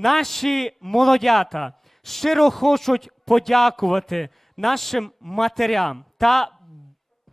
Наші молодята щиро хочуть подякувати нашим матерям та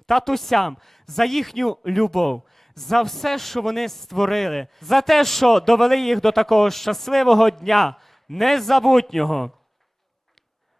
татусям за їхню любов, за все, що вони створили, за те, що довели їх до такого щасливого дня, незабутнього.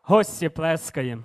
Гості плескаємо.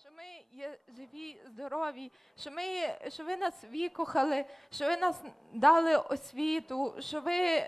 Що ми є живі, здорові, що ми що ви нас викохали, що ви нас дали освіту, що ви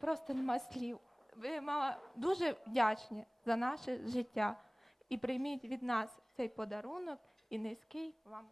просто нема слів. Ви мама дуже вдячні за наше життя. І прийміть від нас цей подарунок і низький вам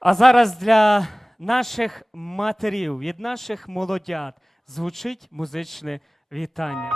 А зараз для наших матерів, від наших молодят звучить музичне вітання.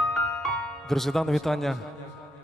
Друзі, дане вітання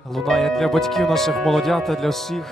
лунає для батьків наших молодят та для всіх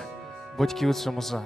батьків у цьому залі.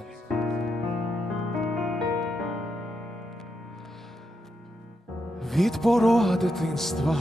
Від порога дитинства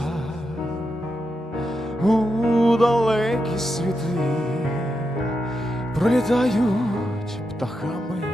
у далекі світи пролітають птахами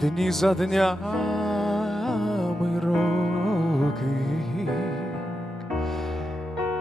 дні за днями роки.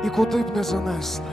І куди б не занесли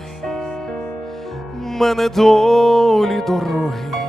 мене долі дороги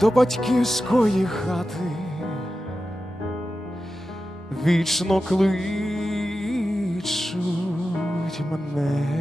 до батьківської хати вічно кличуть мене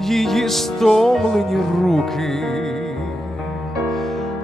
її стомлені руки,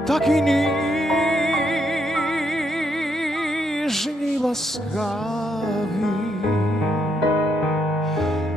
так і ніжні ласкаві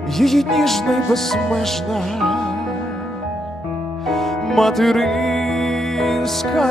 її ніжна й безмежна материнська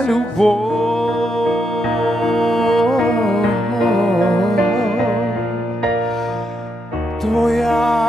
любов. Твоя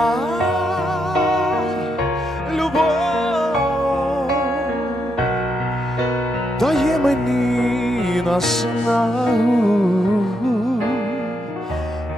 мені наснагу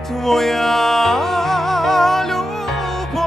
твоя любов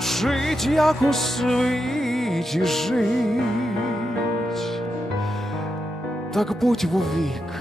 жить, як у світі жить, так будь вовік,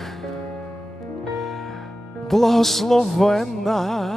благословенна,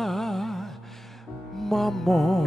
мамо,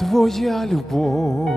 твоя любов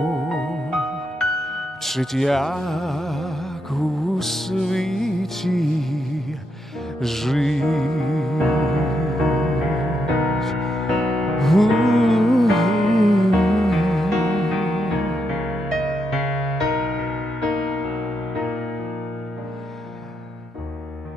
жить, як у світі жить.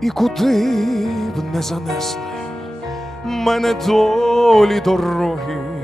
І куди б не занесли мене долі дороги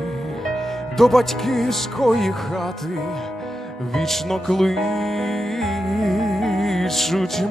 до батьківської хати вічно кличуть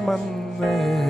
мене.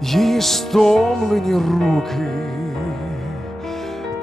Її стомлені руки,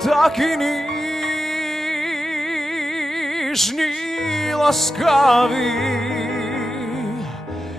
так і ніжні ласкаві,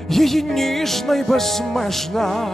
її ніжна й безмежна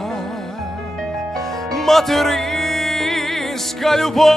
материнська любов.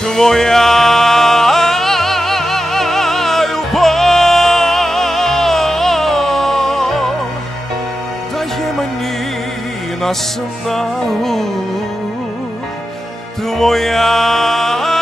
Твоя любов дає мені наснагу твоя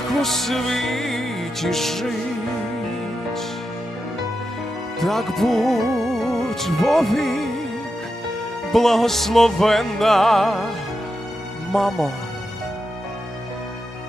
як у світі жить, так будь вовік благословенна, мамо,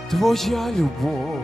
твоя любов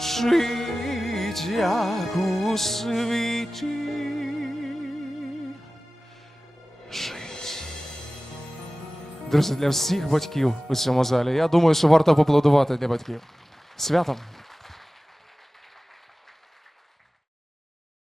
жить, як у світі. Друзі, для всіх батьків у цьому залі. Я думаю, що варто поаплодувати для батьків. Святом!